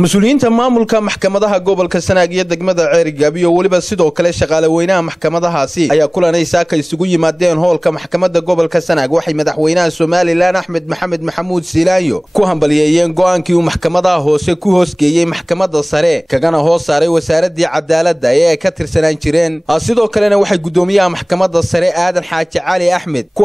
mas'uuliyiinta maamulka maxkamadaha gobolka sanaag iyo degmada ceerigaab iyo weliba sidoo kale shaqaale weynaha maxkamadahaasi ayaa kulanay saaka isugu yimaadeen hoolka maxkamadda gobolka sanaag. Waxay madaxweynaha somalilan axmed maxamed maxamuud silaayo ku hambaliyeeyeen go'aankii uu maxkamadaha hoose ku hoosgeeyey maxkamadda sare kagana hoos saaray wasaaradii cadaaladda ee ay ka tirsanaan jireen. Sidoo kalena waxay guddoomiyaha maxkamadda sare aadan xaaji cali axmed ku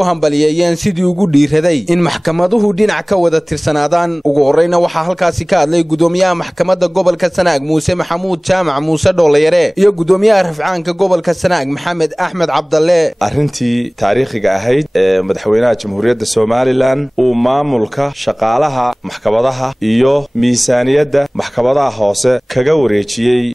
hambaliyeeyeen sidii ugu dhiiraday in maxkamaduhu dhinac ka wada tirsanaadaan. Ugu horreyna waxaa halkaasi ka hadlay gudoomiyaha maxkamadda gobolka sanaag muuse maxamuud jaamac muuse dhoollayare iyo guddoomiyaha rafcaanka gobolka sanaag maxamed axmed cabdalle. Arrintii taariikhiga ahayd ee madaxweynaha jamhuuriyadda somalilan uu maamulka shaqaalaha maxkamadaha iyo miisaaniyadda maxkamadaha hoose kaga wareejiyey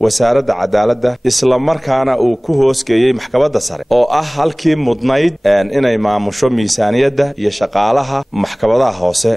wasaaradda cadaaladda isla markaana uu ku hoosgeeyey maxkamadda sare oo ah halkii mudnayd inay maamusho miisaaniyadda iyo shaqaalaha maxkamadaha hoose.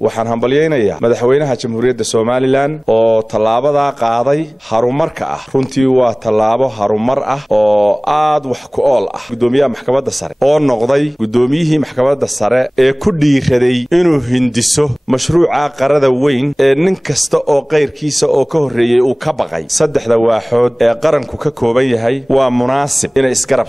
Waxaan hambalyaynayaa madaxweynaha jamhuuriyadda somalilan oo tallaabadaa qaaday harumarka ah. Runtii waa tallaabo harumar ah oo aad wax ku ool ah. Guddoomiyaha maxkamadda sare oo noqday guddoomiyihii maxkamadda sare ee ku dhiiraday inuu hindiso mashruuca qarada weyn ee nin kasta oo kayrkiisa oo ka horreeyey uu ka baqay. Saddexda waaxood ee qaranku ka kooban yahay waa munaasib inay isgarab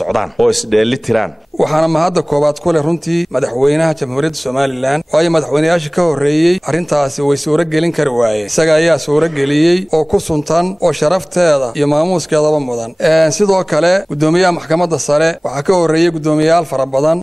socdaan oo isdheelli tiraan waxaana mahadda koowaad ku leh runtii madaxweynaha jamhuuriyadda somalilan waayo madaxweynayaashii ka horreeyey arrintaasi way suuro gelin kari waayeen. Isaga ayaa suuro geliyey oo ku suntan oo sharafteeda iyo maamuuskeedaba mudan. Sidoo kale guddoomiyaha maxkamadda sare waxaa ka horreeyey guddoomiyayaal fara badan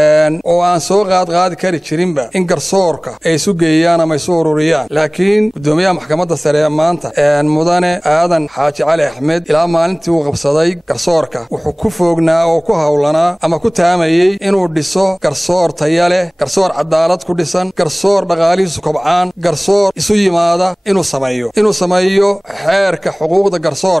oo aan soo qaadqaadi kari jirinba in garsoorka ay isu geeyaan ama isu ururiyaan. Laakiin guddoomiyaha maxkamadda sare maanta mudane aadan xaaji cali axmed ilaa maalintii uu qabsaday garsoorka wuxuu ku foognaa oo ku howlanaa ama ku taamayey inuu dhiso garsoor taya leh garsoor cadaalad ku dhisan garsoor dhaqaalihiisu kobcaan garsoor isu yimaada inuu sameeyo. Inuu sameeyo xeerka xuquuqda garsoor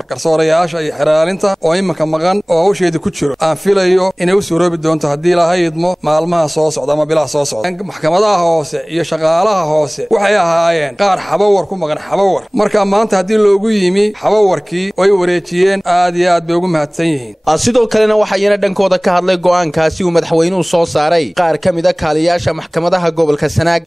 garsoorayaasha iyo xeraalinta oo iminka maqan oo hawsheedii ku jiro. Aan filayo inay u suuroobi doonto haddii ilaahay idmo maalmaha soo socda ama bilaha soo socda. Maxkamadaha hoose iyo shaqaalaha hoose waxay ahaayeen qaar xabawar ku maqan xabawar. Marka maanta haddii loogu yimi xabawarkii oo ay wareejiyeen aad iyo aad bay ugu mahadsan yihiin. Sidoo kalena waxayna dhankooda ka hadlay go'aankaasi uu madaxweynuhu soo saaray. Qaar ka mid a kaaliyaasha maxkamadaha gobolka sanaag.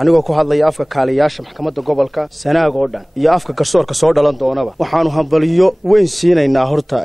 Anigoo ku hadlaya afka kaaliyaasha maxkamadda gobolka sanaag oo dhan iyo afka garsoorka soo dhalan doonaba. Waxaanu hambaliyo weyn siinaynaa horta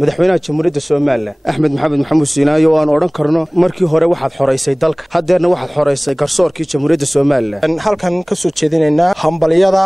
madaxweynaha jamhuuriyadda somalilan axmed maxamed maxamuud siinaayo oo aan odhan karno markii hore waxaad xoraysay dalka haddeerna waxaad xoraysay garsoorkii jamhuuriyadda somalilan halkan ka soo jeedinaynaa hambaliyada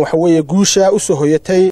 waxa weeye guusha u soo hoyatay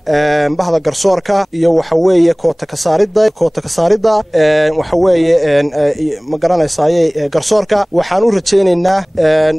bahda garsoorka iyo waxa weeye kootakasaaridda kootakasaaridda waxa weeye ma garanaysaaye garsoorka. Waxaan u rajaynaynaa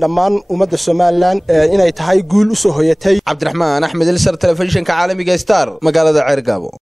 dhammaan ummadda somalilan inay tahay guul u soo hoyatay. Cabdiraxmaan axmed ilsar telefishinka caalamiga star magaalada ceergaabo